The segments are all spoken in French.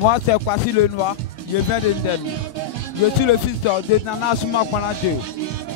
Moi, c'est Kwasi le Noir. Je viens de Ndenu. Je suis le fils de Nana Souma.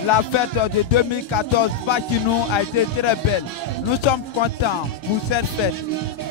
La fête de 2014, Pakinou, a été très belle. Nous sommes contents pour cette fête.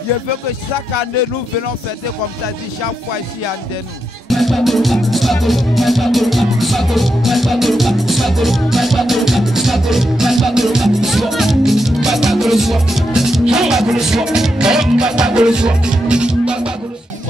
Je veux que chaque année, nous venons fêter comme ça, dit chaque fois ici à Ndenu.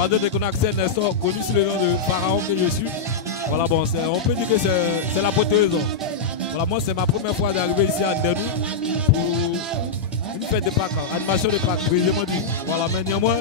Quando de Konaxen Nestor, connu sous le nom de Pharaon que je suis. Voilà, bon, on peut dire que c'est la poteuse. Voilà, moi, c'est ma première fois d'arriver ici à Ndenou pour une fête de Pâques, animation de Pâques, brièvement dit. Voilà, mais néanmoins,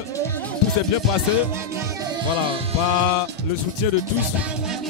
tout s'est bien passé. Voilà, par le soutien de tous.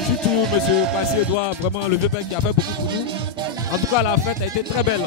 Surtout M. Passy Edouard, vraiment le vieux qui a fait beaucoup pour nous. En tout cas, la fête a été très belle.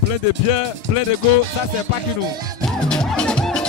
Plein de bière, plein de go, ça c'est pas qui nous.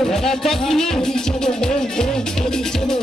And I'm talking to you.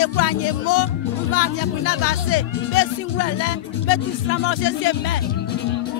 Nye kura nye mo mba abia kuna base. Be singwele be ti islam o se se me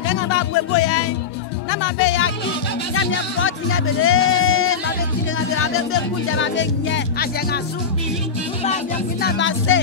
denga ba gbe bo yan na ma be ya ki na mi ko ti na be le nye a kuna base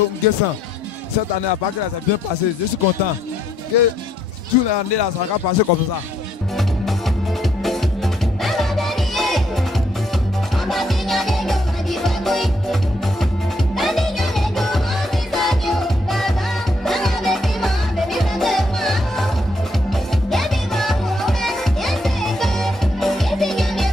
Nguessan, cette année à Pâques, ça s'est bien passé. Je suis content que toute l'année, ça va passer comme ça.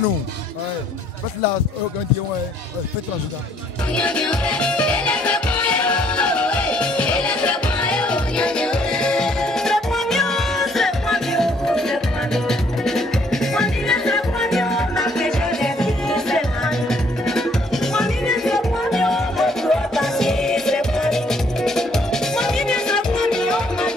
Vite ndenu. Ouais. Parce que là, on dit ouais,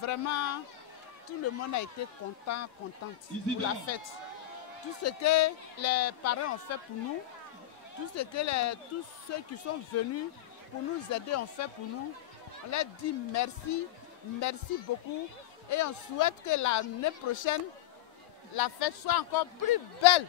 Vraiment, tout le monde a été content, contente pour la fête. Tout ce que les parents ont fait pour nous, tout ce que les, tous ceux qui sont venus pour nous aider ont fait pour nous, on leur dit merci, merci beaucoup et on souhaite que l'année prochaine, la fête soit encore plus belle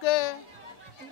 que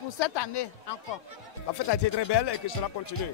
pour cette année encore. La fête a été très belle et que cela continue.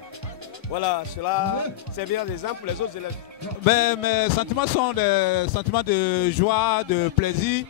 Voilà, cela servira d'exemple pour les autres élèves. Ben, mes sentiments sont des sentiments de joie, de plaisir.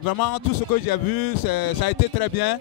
Vraiment, tout ce que j'ai vu, ça a été très bien.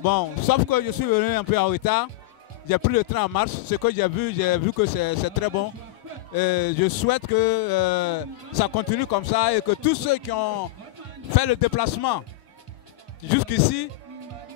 Bon, sauf que je suis venu un peu en retard. J'ai pris le train en marche. Ce que j'ai vu, j'ai vu que c'est très bon. Et je souhaite que euh, ça continue comme ça et que tous ceux qui ont fait le déplacement jusqu'ici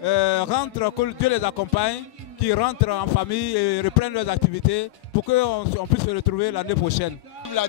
euh, rentrent, que Dieu les accompagne, qui rentrent en famille et reprennent leurs activités pour qu'on on puisse se retrouver l'année prochaine.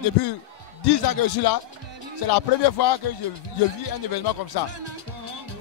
Depuis 10 ans que je suis là, c'est la première fois que je, vis un événement comme ça.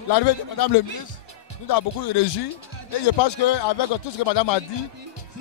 L'arrivée de Madame le ministre nous a beaucoup régi et je pense qu'avec tout ce que Madame a dit,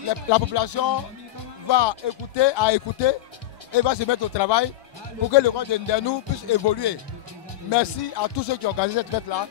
la, la population va écouter, à écouter et va se mettre au travail pour que le camp de Ndenou puisse évoluer. Merci à tous ceux qui ont organisé cette fête-là.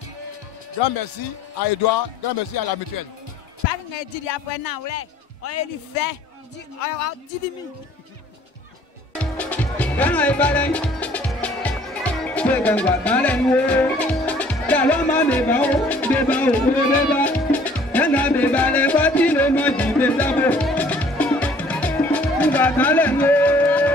Grand merci à Edouard, grand merci à la mutuelle.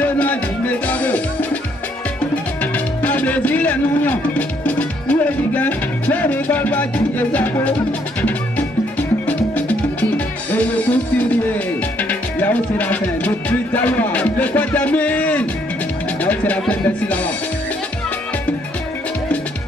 Na di lè sílẹ̀ nù yàn wúwo ìgbẹ́ lẹ́rìí bàbá jìjẹ sáko. èyí kú sírí ẹ̀ yàwó sira fẹ̀ lè bí dáwà lè kọjá míì yàwó sira fẹ̀ lè sí làwà.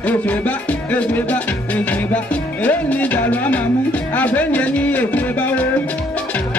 èso ìbá èso ìbá èso ìbá èyí ni dàlú àmàmú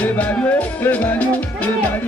ìbá ìbàdí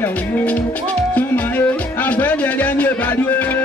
yóò ní ìbàdí ó.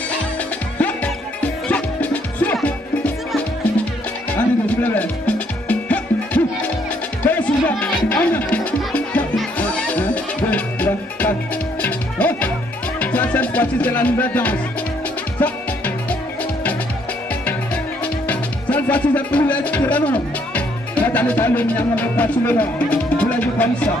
Le nom. Vous les comme ça.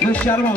Le charmant.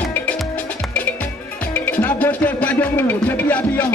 La beauté, pas de brou, depuis Abillon.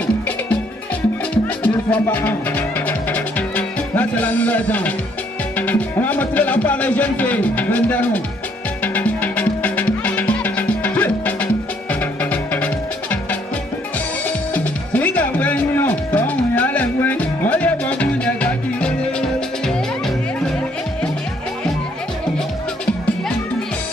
Une fois par an. Là, c'est la nouvelle danse. On va montrer la part les jeunes filles. Venez-nous.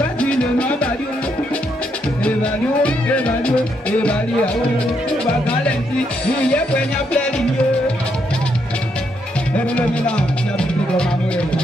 láti lè má bàdí o. Èbàdí o, èbàdí o, ni o. Ẹ̀rù lè mi là ní abúlé lọ máa mú rẹ̀ lọ.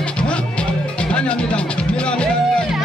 Ányà mi là, mi là mi là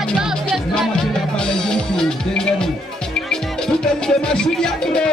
mi là mi là. Màmá ti lè balẹ̀ ju kù dé lẹ́nu. Tútẹ̀ ní ma sùn ní àkúrò.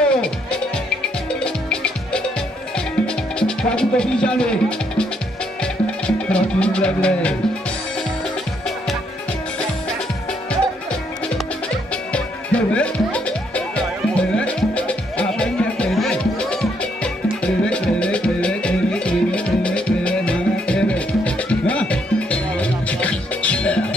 Amen.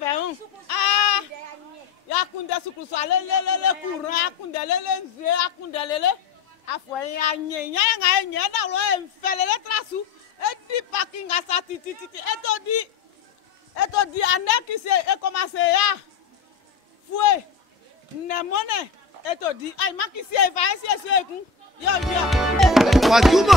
Fɛn aa yakunde sukusu alelelele kuran akunde lele nzie akunde lele. Afɔ yin anye nya ye ŋa ye ye edi paki ŋa titititi eto di eto di ane kise ekomase ya. Fue nemone eto di. Ayi ma kisi ye fa esi esi ekun. Yɔ yɔ. Wajuma,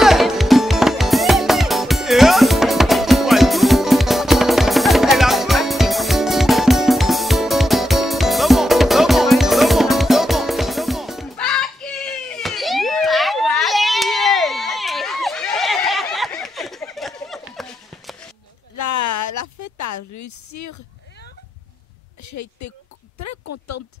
J'ai été très contente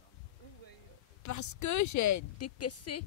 parce que j'ai décaissé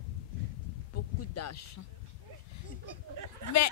beaucoup d'argent. Mais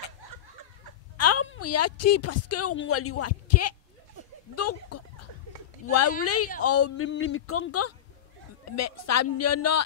mouyaki parce que waké. Donc, Waoulé au Mimimikongo, mais ça m'y en a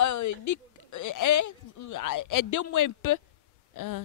euh, dit- euh, aidez-moi un peu. Euh,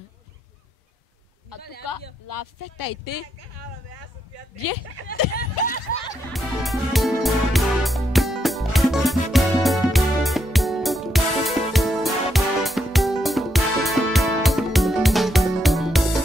en tout cas, la fête a été Bien.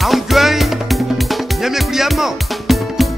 Anjoin, nyame kuliamo.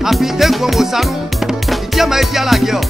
Apite ngo wosaru. Itia mai dia la gyo.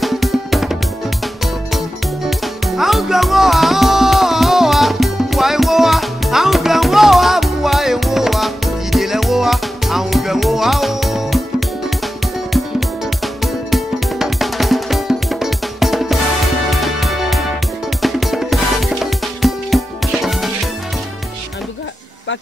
Anjoin wo.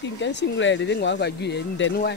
kinga singulaire de ngwa kwa ju ende no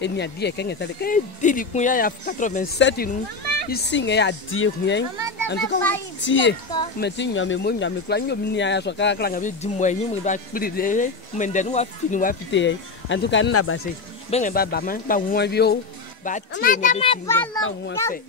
eni adie kenge tale ke didi kunya ya 87 nu isinge ya die kunya antuka tie meti nyame mo nyame kula nyomi ni ya so kala kala ngabe di mo enyi mo ba kpiri de mende no wa fini wa fite antuka nna ba se benge ba ba ma ba won bi o ba mo be ti ba won fe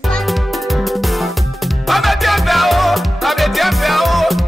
Ba me bien faire, ba me bien faire.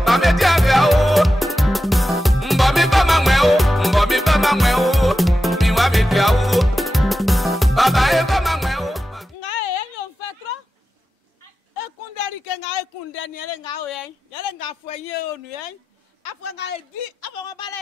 Bala bala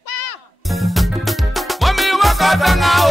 kpa. Mọ́mí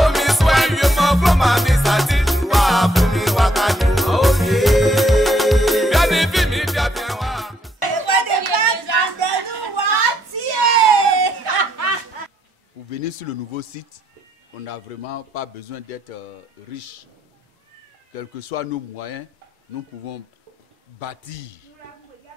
omi ẹ̀yìn mọ́ sàtì wákàtí bí mi bí wá. Pour venir sur le nouveau site, on n'a vraiment pas besoin d'être euh, riche. Quels que soient nos moyens, nous pouvons bâtir.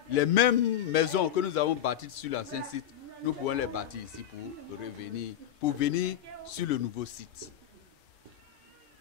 Les mêmes maisons que nous avons bâties sur l'ancien site, nous pouvons les bâtir ici pour revenir, pour venir sur le nouveau site.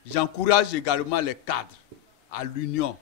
J'encourage également les cadres à l'union,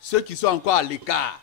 ceux qui sont encore à l'écart,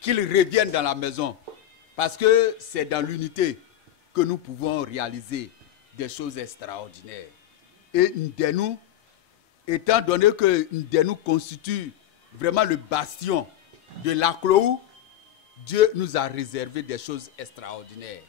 qu'ils reviennent dans la maison, parce que c'est dans l'unité que nous pouvons réaliser des choses extraordinaires. Et Ndenu, étant donné que Ndenu constitue vraiment le bastion de l'Aklou, Dieu nous a réservé des choses extraordinaires.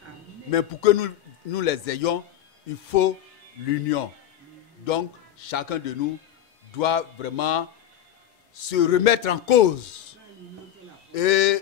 Mais pour que nous, nous les ayons, il faut l'union. Donc, chacun de nous doit vraiment se remettre en cause et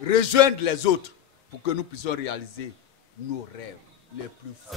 rejoindre les autres pour que nous puissions réaliser nos rêves les plus fous.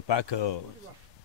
Pâques euh,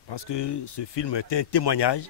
parce que ce film est un témoignage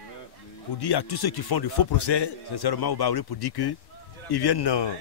pour dire à tous ceux qui font de faux procès, sincèrement au Baoulé, pour dire qu'ils viennent, euh,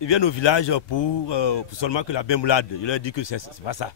ils viennent au village pour, euh, seulement que la bémoulade. Je leur dis que c'est c'est pas ça.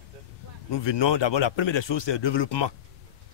Nous venons d'abord, la première des choses, c'est le développement.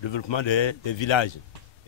Le développement des, des villages.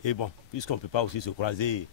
Et bon, puisqu'on ne peut pas aussi se croiser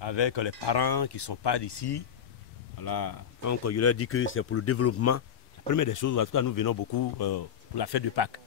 avec les parents qui ne sont pas d'ici, voilà. Donc je leur dis que c'est pour le développement. La première des choses, en tout cas, nous venons beaucoup pour la fête de Pâques.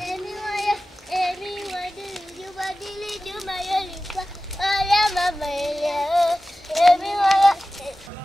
Anyone, anyone, you body, you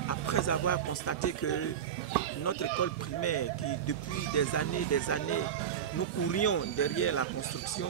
Après avoir constaté que notre école primaire, qui depuis des années des années, nous courions derrière la construction,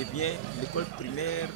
eh bien, l'école primaire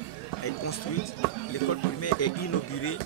est construite, l'école primaire est inaugurée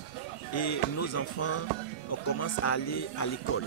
et nos enfants on commence à aller à l'école.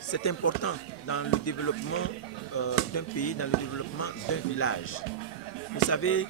C'est important dans le développement euh, d'un pays, dans le développement d'un village. Vous savez,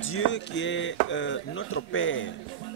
Dieu qui est euh, notre Père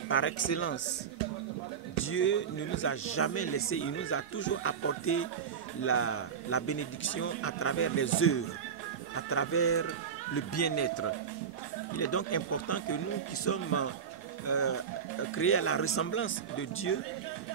par excellence, Dieu ne nous a jamais laissé, il nous a toujours apporté la, la bénédiction à travers les œuvres, à travers le bien-être. Il est donc important que nous qui sommes euh, créés à la ressemblance de Dieu,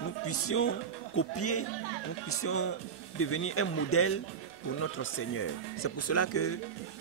nous puissions copier, nous puissions devenir un modèle pour notre Seigneur. C'est pour cela que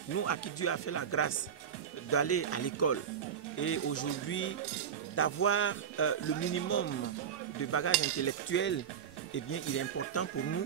nous, à qui Dieu a fait la grâce d'aller à l'école et aujourd'hui d'avoir euh, le minimum de bagages intellectuels, eh bien, il est important pour nous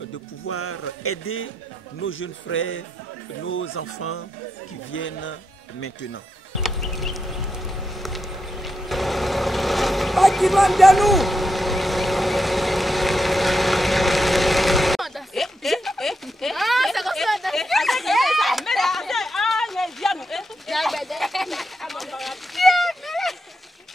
euh, de pouvoir aider nos jeunes frères, nos enfants qui viennent maintenant.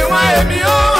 Ìwà èmi ó,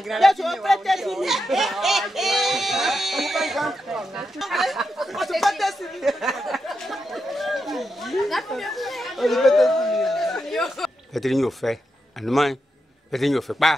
That's what protest is. What's the protest is? Petri yóò fẹ́ ànumọ́ Petri yóò fẹ́ pa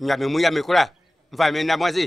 nyàmì mú yàmì kúrà nfa mi nà mọ́sí.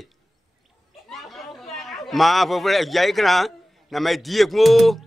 Màá fọ fúlẹ̀ ìjà yìí kàn di yé kún.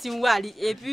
Ti ń wà lí epi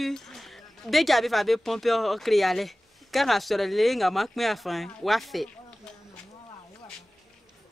déjà bí fàbí pọ́ńpẹ́ ọkìlẹ̀ yàlẹ̀ kẹ́hìn sọ̀rọ̀ lé nga má pín àfọ̀n wá fẹ̀.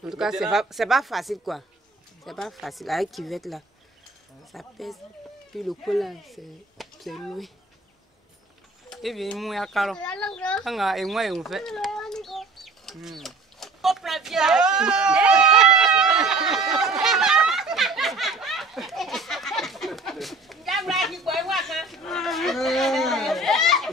En tout cas, c'est pas, c'est pas facile quoi. C'est pas facile. Avec cuvette là, ça pèse. Puis le col là, c'est c'est loin. ebi mu ya karọ kanga enwe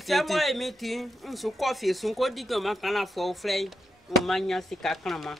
sɛmɔ ye mi ti nsu kɔfi sun ko digi ma kana fɔ o filɛ ye o ma ɲa si ka kan ma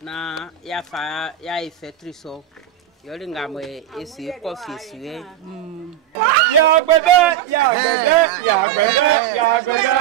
na y'a fa y'a ye fɛtiri sɔ yɔli nka mɛ esi kɔfi su ye. yagbɛdɛ yagbɛdɛ yagbɛdɛ yagbɛdɛ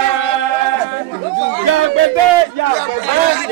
yagbɛdɛ yagbɛdɛ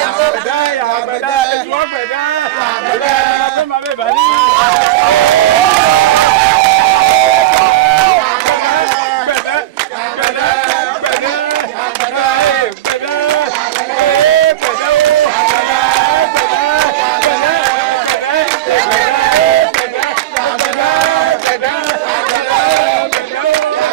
yagbɛdɛ yagbɛdɛ etuwagbɛdɛ yagbɛdɛ fɛn ma bɛ bali.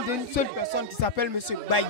d'une seule personne qui s'appelle M. Bailly.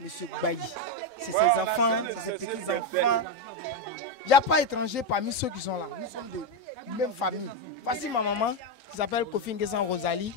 Monsieur Bailly, c'est ses enfants, c'est ses petits-enfants. Il n'y a pas étranger parmi ceux qui sont là. Nous sommes de même famille. Voici ma maman, qui s'appelle Kofi Rosalie,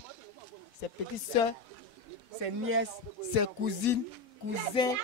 ses petites soeurs, ses nièces, ses cousines, cousins.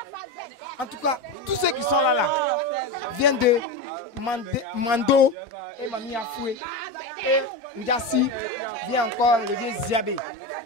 En tout cas, tous ceux qui sont là, là, viennent de Mando et Mamie Afoué. Et Ndassi vient encore, le vieux Ziabé.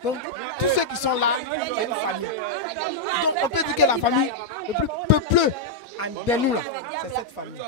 Donc, tous ceux qui sont là, c'est une famille. Donc, on peut dire que la famille le plus peupleux en nous, là, c'est cette famille.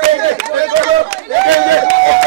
いけ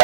い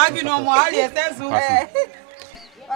paki no mo ali esesu eh.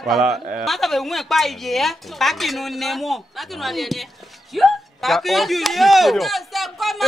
Wala mata be mwe pa iye eh. Paki no ne mo paki no ali ne yo paki On ni o se koma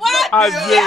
What mo aje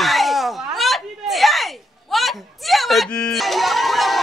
what tie what tie what tie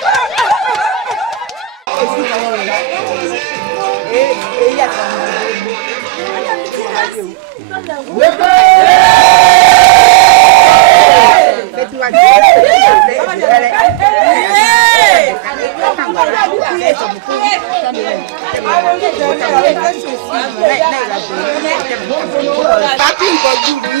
pàtí ìbọ̀jú mi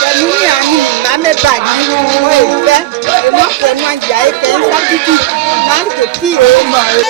pẹ̀lú ní àmì ìmámẹ́bà nínú wọn èyí fẹ́ èmọ́pẹ̀ wọn yà é fẹ́ ń láǹkì kí èèmọ̀ rẹ̀.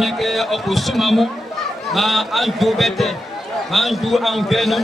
Sɛnɛ min kɛ o sumamu ma an ju bɛ tɛ ma an ju an gbɛnu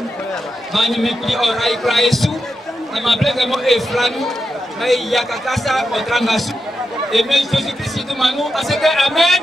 ma ɲimi kuli ɔra i kura ye su na ma bile kɛ mo e filanu ma yakakasa ɔtranga su eme jésus christ dumanu parce que amen.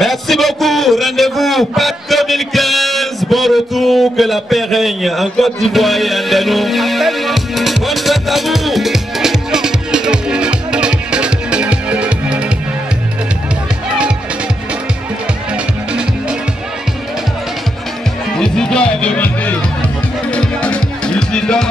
Merci beaucoup. Rendez-vous Pâques 2015. Bon retour. Que la paix règne en Côte d'Ivoire et en Danou.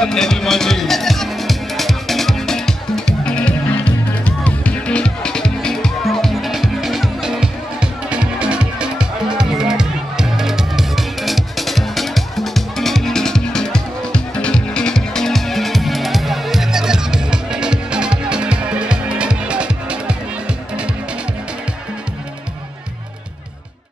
Isidore est